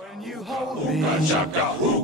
When you hold me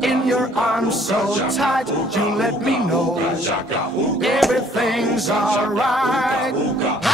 in your arms so tight, you let me know everything's alright. I'm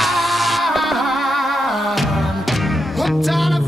hooked on